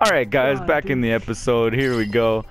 Alright guys, back in the episode. Here we go.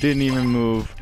Didn't even move.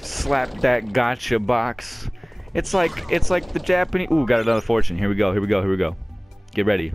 Slap that gotcha box. It's like it's like the Japanese Ooh, got another fortune. Here we go, here we go, here we go. Get ready.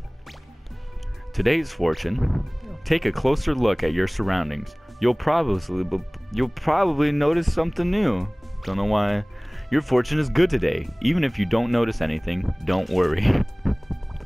Today's fortune. Take a closer look at your surroundings. You'll probably you'll probably notice something new. Don't know why. Your fortune is good today. Even if you don't notice anything, don't worry.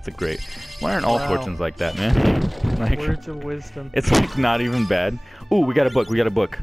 A great. Why aren't all Wow. fortunes like that, man? Like Words of wisdom. it's like not even bad. Ooh, we got a book. We got a book.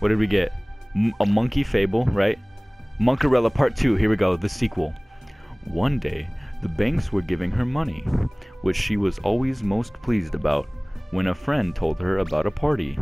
What did we get? M- a monkey fable, right? Monkarella Part 2. Here we go. The sequel. One day, the banks were giving her money, which she was always most pleased about, when a friend told her about a party.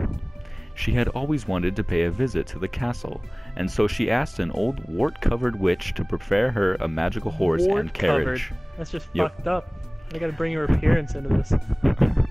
She had always wanted to pay a visit to the castle, and so she asked an old wart-covered witch to prepare her a magical horse and carriage. covered. That's just Yep. fucked up. I gotta bring your appearance into this.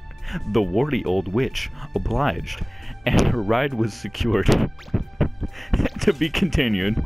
The warty old witch obliged, and her ride was secured. to be continued.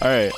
Alright,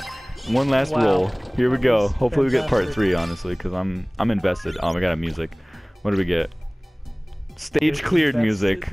one last Wow. roll. Here we go. Hopefully we get part three, honestly, because I'm I'm invested. Oh, we got a music. What do we get? Stage cleared music.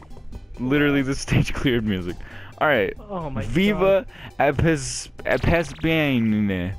Literally the stage cleared music. Alright. Oh my Viva Apes Apesbane.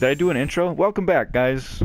Did I do an intro? Welcome back, guys.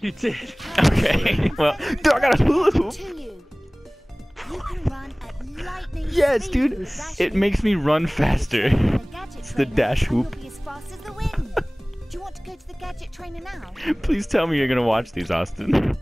You did. Okay. well, dude, I got a hula hoop. to you. You can run at lightning Yes, dude. It makes me run faster. The It's the dash and hoop. be as fast as the wind. Do you want to go to the gadget trainer now? Please tell me you're gonna watch these, Austin.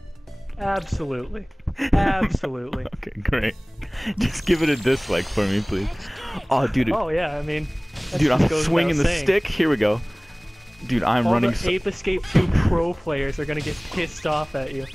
Absolutely. Absolutely. okay, great. Just give it a dislike for me, please. Oh, dude, Oh yeah, I mean. dude, I'm swinging the saying. stick. Here we go. Dude, I'm All running. the So- Ape Escape 2 pro players are gonna get pissed off at you.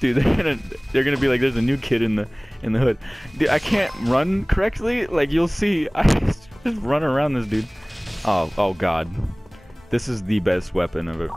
dude, they're gonna they're gonna be like, there's a new kid in the in the hood. Dude, I can't run correctly. Like you'll see, I just run around this dude. Oh, oh God, this is the best weapon ever.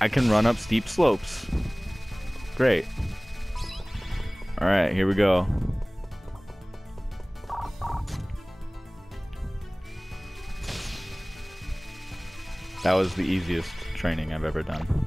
I can run up steep slopes. Great. All right, here we go. That was the easiest training I've ever done.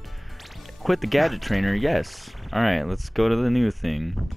Quit the gadget trainer, yes. Alright, let's go to the new thing.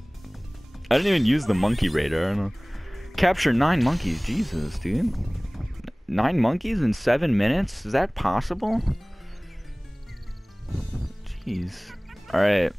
I didn't even use the monkey radar. Capture nine monkeys. Jesus, dude. Nine monkeys in seven minutes? Is that possible? Jeez. Alright.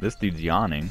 This dude's yawning.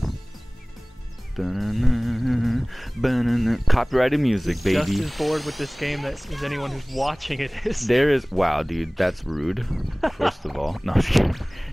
Copyrighted music, Just baby. as bored with this game that as anyone who's watching it is. There is wow, dude, that's rude. First of all, no,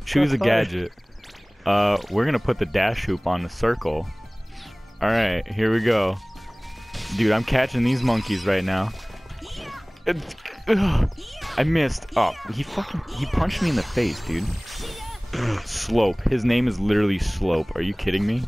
choose a gadget. Uh, we're gonna put the dash hoop on the circle. All right, here we go, dude. I'm catching these monkeys right now. It's- ugh, I missed. Oh, he fucking he punched me in the face, dude. Slope. His name is literally Slope. Are you kidding me?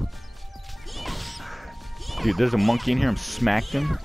Dude, there's a monkey in here. I'm smacked him.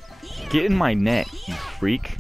Get in my net, you freak.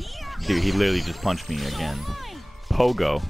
Dude, he literally just punched me again. Pogo.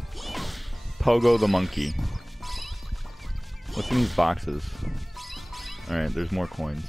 Pogo the monkey. What's in these boxes? Alright, there's more coins.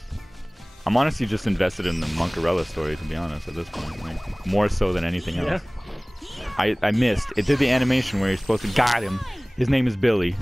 I'm honestly just invested in the Monkarella story, to be honest, at this point. Like, more so than anything else. Yeah. I, I missed. It did the animation where you're supposed to got him. His name is Billy.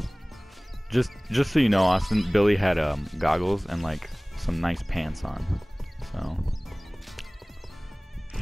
Just just so you know, Austin, Billy had um, goggles and like some nice pants on. So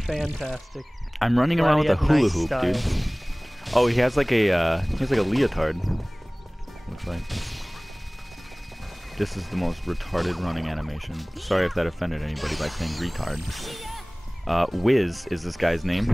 Fantastic. I'm running Glad around with a hula nice hoop, style. dude. Oh, he has like a uh, he has like a leotard. Looks like. This is the most retarded running animation. Sorry if that offended anybody by saying retard. Uh, Wiz is this guy's name.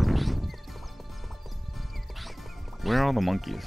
Where are all the monkeys?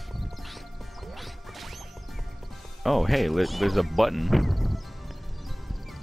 Oh, hey, there's a button.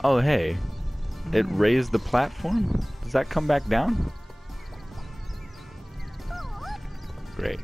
Oh, hey. It raised the platform? Does that come back down? Great.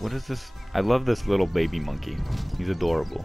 What is this? I love this little baby monkey. He's adorable.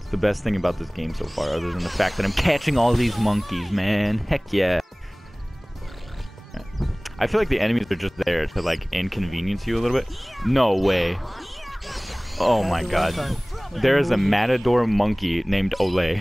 It's the best thing about this game so far, other than the fact that I'm catching all these monkeys, man. Heck yeah. I feel like the enemies are just there to like inconvenience you a little bit. No way. Oh my god. There is a matador monkey named Ole.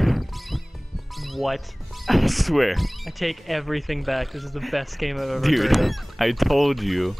What? I swear. I take everything back. This is the best game I've ever Dude, heard of. I told you.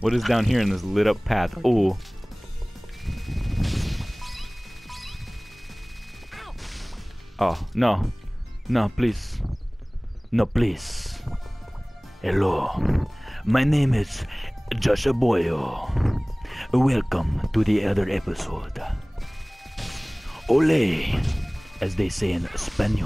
What is down here in this lit up path? Ooh. Oh, no. No, please. No, please. Hello. My name is Joshua Boyo. Welcome to the other episode. Ole, as they say in Spanish.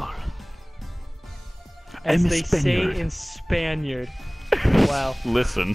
As I'm they Spaniard. say in Spaniard. wow, Listen,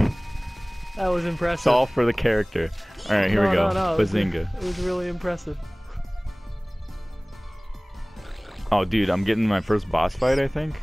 that was impressive. it's all for the character. All right, here no, we go. No, no, it was- Bazinga. It was really impressive. Oh, dude, I'm getting my first boss fight, I think.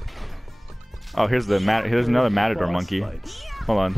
Oh, here's the mat. Here's another matador monkey. fights. Hold on.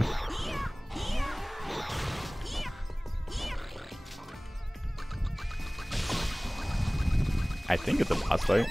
I think it's a boss fight.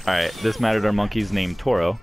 Alright, this Matador monkey's named Toro.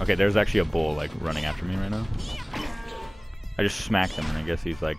Okay, there's actually a bull, like, running after me right now. I just smacked him, and I guess he's like...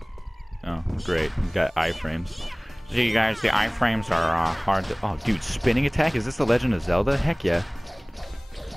Oh, great. He's got iframes. See, you guys, the iframes are uh, hard to... Oh, dude, spinning attack? Is this the Legend of Zelda? Heck yeah.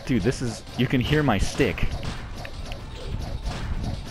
Dude, this is... You can hear my stick.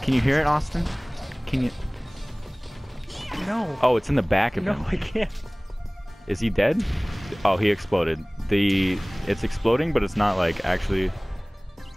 Can you hear it, Austin? Can you... No. Oh, it's in the back of no, him. I can't. Is he dead? Oh, he exploded. The... It's exploding, but it's not, like, actually...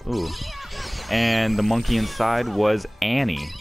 Ooh. And the monkey inside was Annie.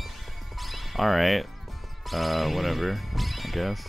Alright. Uh, whatever. I guess.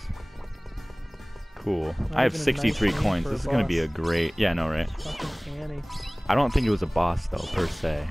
Cool. I have 63 nice coins. This is gonna be a great... Yeah, no, right? Fucking Annie. I don't think it was a boss though, per se.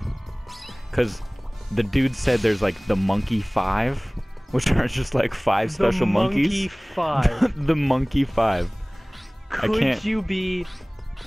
Cause the dude said there's like the monkey five, which are just like five special the Monkey monkeys. Five. the monkey five. Could can't- you be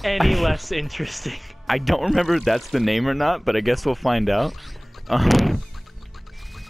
any less interesting? I don't remember if that's the name or not, but I guess we'll find out. Um,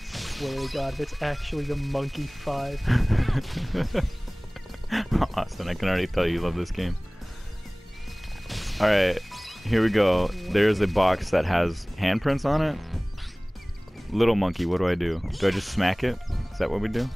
Swear to God, if it's actually the Monkey Five. Austin, I can already tell you love this game. Alright, here we go. There's a box that has handprints on it. Little monkey, what do I do? Do I just smack it? Is that what we do?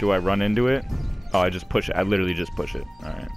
Do I run into it? Oh, I just push it. I literally just push it. Alright.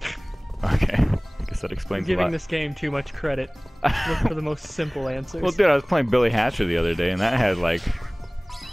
Okay. I guess that explains a giving this game too much credit. Look for the most simple answers. Well, dude, I was playing Billy Hatcher the other day, and that had, like,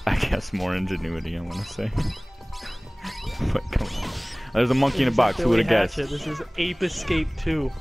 I guess more ingenuity, I want to say. but come on. There's a monkey in a box. Who would have guessed? This is Ape Escape 2.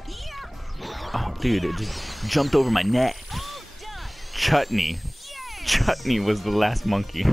Oh, dude, it just jumped over my neck. Chutney. Chutney was the last monkey.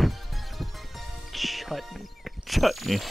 Chutney. Chutney.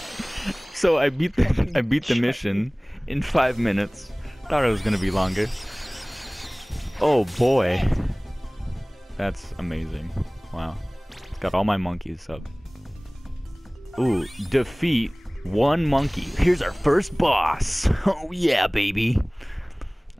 So I beat the I beat the mission in five minutes. Thought it was gonna be longer. Oh boy. That's amazing. Wow. It's got all my monkeys up. Ooh, defeat one monkey. Here's our first boss. Oh yeah, baby.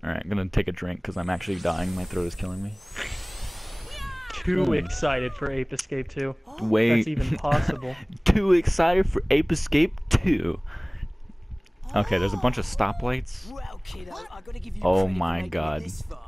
Alright, I'm gonna take a drink because I'm actually dying. My throat is killing me. Too Hmm. excited for Ape Escape 2. Wait. That's even possible. Too excited for Ape Escape 2. Okay, there's a bunch of stoplights. Well, kiddo, I give you Oh my God. this far. Heard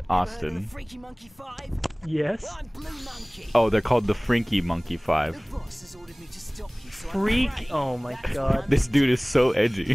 of the Austin. Freaky Monkey 5? Yes? Well, I'm Blue Monkey. Oh, they're called the Freaky Monkey The 5. boss has ordered me to stop you, so Freak. afraid Oh my god. This dude is so edgy.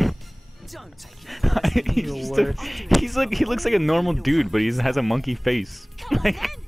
Don't take it. he's, the a- he's like he looks like a normal dude, but he has a monkey face. Like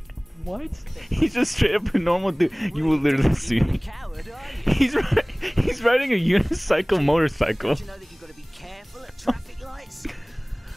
What? he's just straight up a normal dude. You will literally see. Coward. He's ri- he's riding a unicycle motorcycle. Don't you know that you've got to be careful at traffic lights?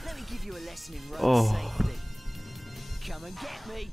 Let me give you a lesson in road Oh. Come and get me.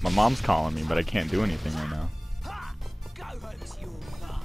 My mom's calling me, but I can't do anything right now. Ha! Go hurt your mum.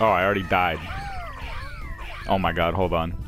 Oh, I already died. Oh my god, hold on.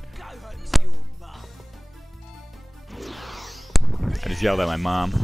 I just yelled at my mom.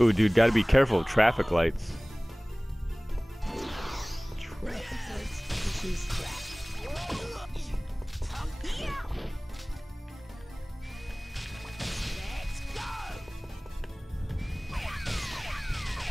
Ooh, dude, gotta be careful of traffic lights.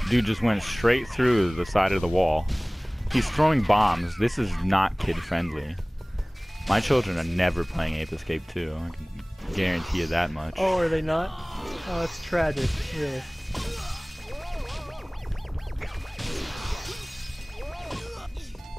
Dude just went straight through the side of the wall. He's throwing bombs. This is not kid friendly. My children are never playing Ape Escape 2. I can guarantee you that much. Oh, are they not? Oh, that's tragic. Really.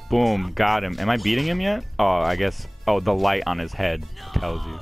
Boom, got him. Am I beating him yet? Oh, I guess. Oh, the light on his head tells you.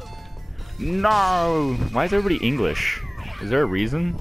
No! Why is everybody English? Is there a reason?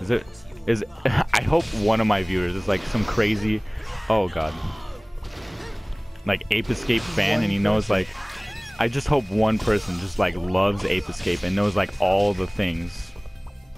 Is it? Is I I hope one of my viewers is like some crazy, oh god, like Ape Escape fan, and he knows like, I just hope one person just like loves Ape Escape and knows like all the things.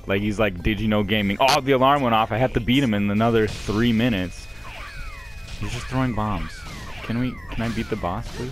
Like he's like, did you know gaming? Oh, the alarm went off. I have to beat him in another three minutes. He's just throwing bombs. Can we? Can I beat the boss, please?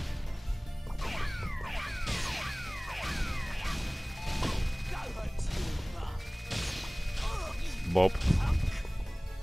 Bop.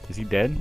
Is he dead?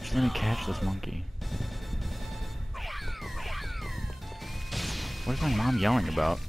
Just me catch this monkey. What is my mom yelling about?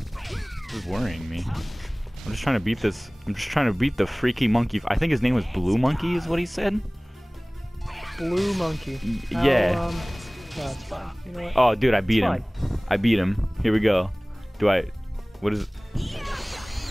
This is worrying me. I'm just trying to beat this. I'm just trying to beat the freaky monkey. I think his name was Blue Monkey, is what he said. Blue monkey. Y- yeah. Um, no, it's fine. You know what? Oh, dude, I beat It's him. I beat him. Here we go. Do I? What is?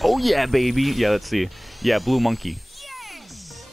Oh yeah, baby. Yeah, let's see. Yeah, Blue Monkey. Yes.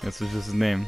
This is just his name.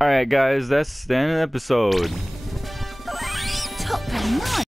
All right, guys, that's the end of the episode. Gun, nice.